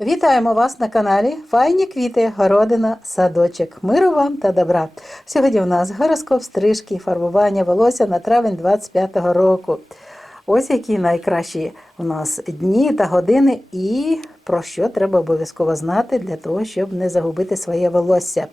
Вітаємо вас на каналі Файні квіти, городина, садочок. Миру вам та добра. Сьогодні у нас гороскоп стрижки фарбування волосся на травень 25-го року. Ось які найкращі у нас дні та години, і про що треба обов'язково знати для того, щоб не загубити своє волосся.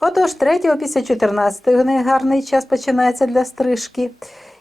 Отож, 3 після 14 години гарний час починається для стрижки.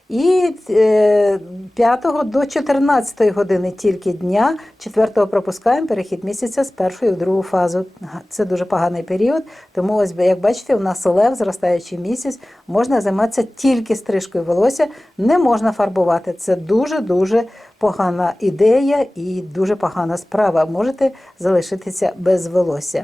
І е, 5 до 14 години тільки дня, 4 пропускаємо перехід місяця з першої в другу фазу. Це дуже поганий період, тому ось, як бачите, у нас лев, зростаючий місяць, можна займатися тільки стрижкою волосся, не можна фарбувати. Це дуже-дуже погана ідея і дуже погана справа. Можете залишитися без волосся.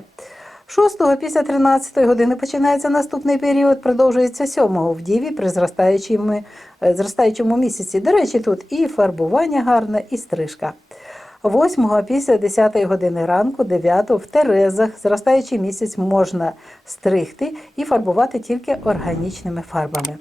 6 після 13-ї години починається наступний період, продовжується 7-го в Діві при зростаючому, е, зростаючому місяці. До речі, тут і фарбування гарне, і стрижка. 8 після 10 години ранку, 9 в Терезах, зростаючий місяць можна стригти і фарбувати тільки органічними фарбами.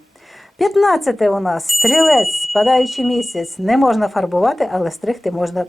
15 у нас стрілець, спадаючий місяць. Не можна фарбувати, але стригти можна.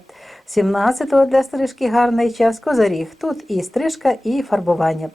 17-го для стрижки гарний час, козоріг. Тут і стрижка, і фарбування.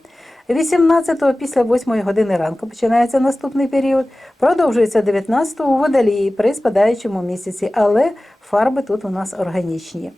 18-го після 8 години ранку починається наступний період. Продовжується 19-го у водолії при спадаючому місяці, але фарби тут у нас органічні.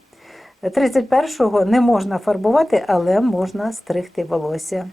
31-го не можна фарбувати, але можна стригти волосся.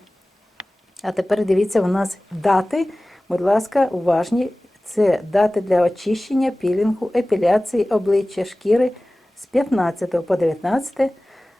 А тепер дивіться, у нас дати. Будь ласка, уважні. Це дати для очищення, пілінгу, епіляції обличчя, шкіри з 15 по 19,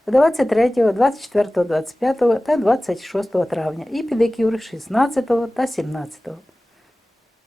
23, 24, 25 та 26 травня. І педикюр 16 та 17.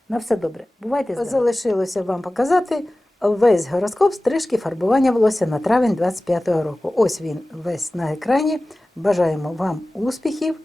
На все добре. Бувайте здорові. Залишилося вам показати весь гороскоп стрижки фарбування волосся на травень 25 року. Ось він весь на екрані. Бажаємо вам успіхів,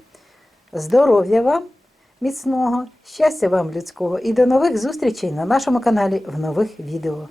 здоров'я вам, міцного, щастя вам людського і до нових зустрічей на нашому каналі в нових відео.